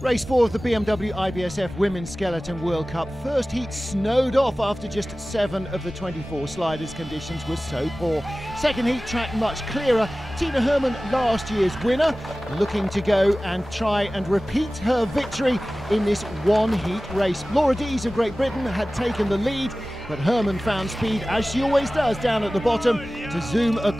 Race 4 of the BMW IBSF Women's Skeleton World Cup. First heat snowed off after just 7 of the 24 sliders conditions were so poor. Second heat track much clearer. Tina Hermann, last year's winner, looking to go and try and repeat her victory in this one heat race. Laura Deas of Great Britain had taken the lead, but Hermann found speed, as she always does, down at the bottom to zoom a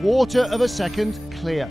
quarter of a second clear.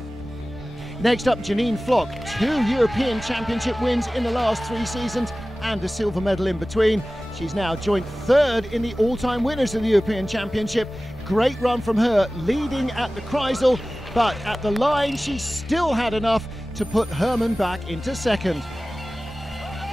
Next up, Janine Flock, two European Championship wins in the last three seasons and a silver medal in between. She's now joint third in the all-time winners of the European Championship. Great run from her, leading at the Kreisel, but at the line she still had enough to put Hermann back into second.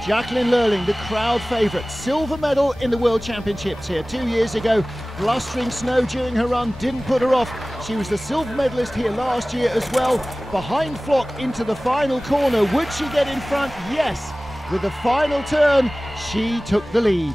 Jacqueline Lölling, the crowd favourite, silver medal in the World Championships here two years ago. Blustering snow during her run didn't put her off. She was the silver medalist here last year as well. Behind Flock into the final corner. Would she get in front? Yes. With the final turn, she took the lead.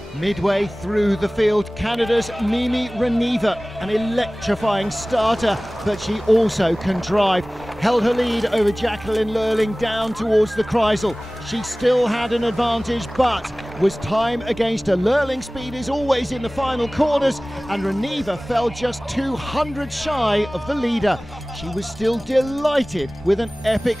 Midway through the field, Canada's Mimi Rahneva, an electrifying starter, but she also can drive. Held her lead over Jacqueline Lölling down towards the Kreisel. She still had an advantage, but was time against her. Lölling speed is always in the final corners, and Rahneva fell just 200 shy of the leader. She was still delighted with an epic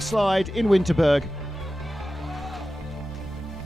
slide in Winterberg.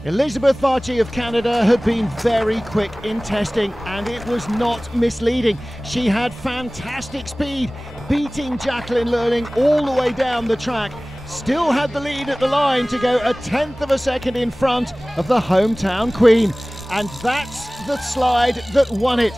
Elisabeth Vathje of Canada had been very quick in testing and it was not misleading. She had fantastic speed, beating Jacqueline Lölling all the way down the track. Still had the lead at the line to go a tenth of a second in front of the hometown queen. And that's the slide that won it.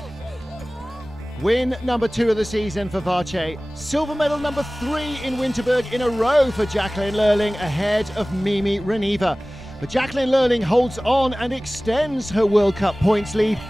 Win number two of the season for Vathje. Silver medal number three in Winterberg in a row for Jacqueline Lölling ahead of Mimi Rahneva. But Jacqueline Lölling holds on and extends her World Cup points lead.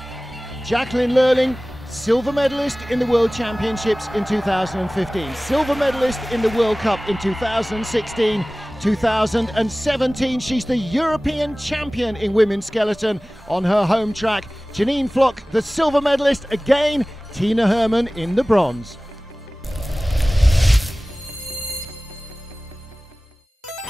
Jacqueline Lölling, silver medalist in the World Championships in 2015, silver medalist in the World Cup in 2016. 2017, she's the European champion in women's skeleton on her home track. Janine Flock, the silver medalist again, Tina Hermann in the bronze.